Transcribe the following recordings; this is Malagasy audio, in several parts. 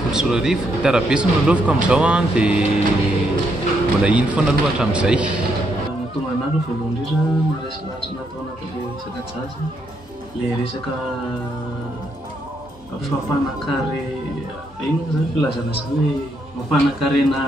Folo sy roa arivo, gitara be sy nolaloviko amin'izao an, dia mbola hino foana aloha hatramin'izay. Raha tonga anah aloha voalohany indrindra maharesy lahatra anah tao anatin'ilay resaka jazz an, ilay resaka fampanan-kare, ino moa zany filazana izany hoe mampanankarena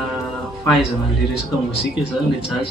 fahaizana an'ilay resaka mozika izany ilay jazz,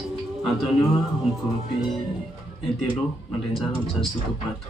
antony eo an, amin'ny groupe. Intello mandray anjara amin'ny jazz Totobato,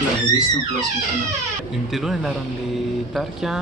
claviériste amin'ny place Missanah. Intello ny anaran'ilay tarika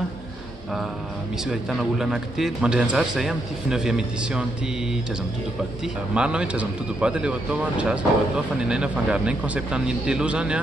misy ahitana olona anankitelo mandray anjara izay amin'ity vineuvième édition ity jazz amin'ny Totobato ity. Marina hoe jazz amin'ny Totobato ilay ho atao, ny jazz ilay ho atao fa ny anay nafangaronay ny concept an'ny Intello izany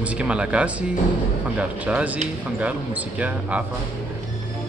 mozika malagasy fangaro jazz fangaro mozika hafa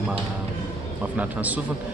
mahafinaritra ny sofina.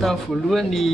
Tamin'ny voalohany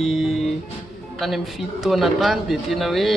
tany amin'ny fito taona tany dia tena hoe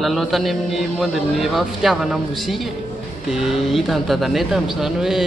lalao tany amin'ny monde ny efa fitiavana mozika e, dia hitan'i dadanay tamin'izany hoe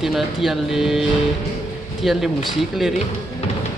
tena tia an'le tia an'le mozika le reny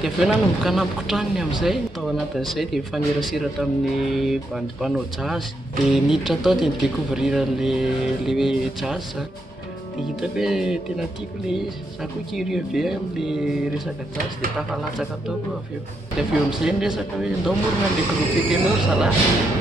dia avy eo nanomboka nampikotrany ny amin'izay, tao anatin'izay dia nifanerasera tamin'ny bandy mpanao jazz. Dia niditra tao dia ni-decouvrir an'ilay hoe jazz za. Dia hitako hoe tena tiako ilay izy. Za koa curieux be amin'ilay resaka jazz dia tafalatsaka tao aloha avy eo. Dia avy eo amin'izay ny resaka hoe ndao moa ry nandry groupe tenor zalahy.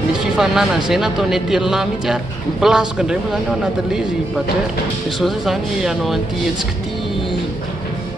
Nisy fifaninanana izay nataonay telo lahy mihitsy ary ni-place-ko indray moa izany ao anatin'ilay izy batteur. Dia izao zay za ny hanao an'ity hetsika ity.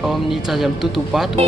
Ao amin'ny Jazz amin'ny Totobato.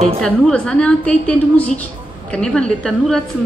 Ilay tanora izany an, te hitendry mozika, kanefa ilay tanora tsy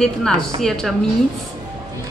nety nahazo sehatra mihitsy.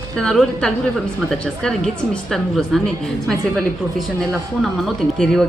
Hitanareo ry taloha rehefa misy Madagascar ange tsy misy tanora izany e, tsy maintsy rehefa ilay professionnel foana manao dia ireo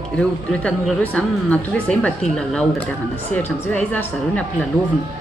tanora ireo izany no natolotra hoe izay mba te hilalao, hitadiavana sehatra amin'izay hoe aiza ry zareo ny hampilalôvina.